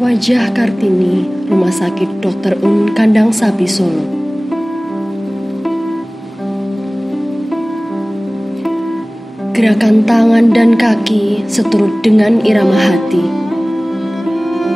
Wajah Kartini, Rumah Sakit Dr. Un Kandang Sapi Solo. Gerakan tangan dan kaki seturut dengan irama hati.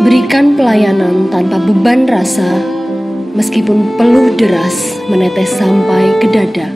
Berikan pelayanan tanpa beban rasa, meskipun peluh deras menetes sampai ke dada.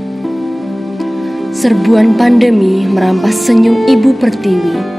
Serbuan pandemi merampas senyum ibu pertiwi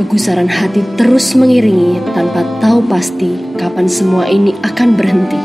Kegusaran hati terus mengiringi tanpa tahu pasti kapan semua ini akan berhenti.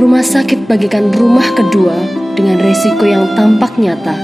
Rumah sakit bagikan rumah kedua dengan resiko yang tampak nyata.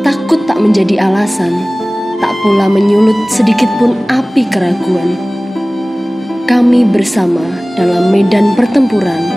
Takut tak menjadi alasan, tak pula menyulut sedikit pun api keraguan. Kami bersama dalam medan pertempuran,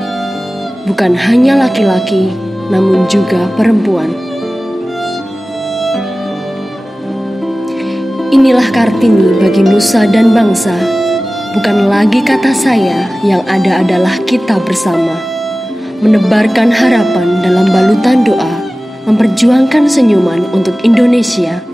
bukan hanya laki-laki, namun juga perempuan. Inilah Kartini bagi nusa dan bangsa. Bukan lagi kata saya, yang ada adalah kita bersama. Menebarkan harapan dalam balutan doa, memperjuangkan senyuman untuk Indonesia.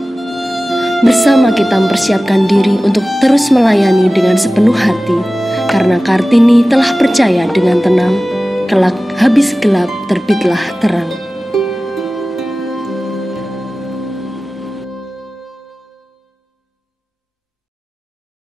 Bersama kita mempersiapkan diri untuk terus melayani dengan sepenuh hati, karena Kartini telah percaya dengan tenang, kelak habis gelap terbitlah terang.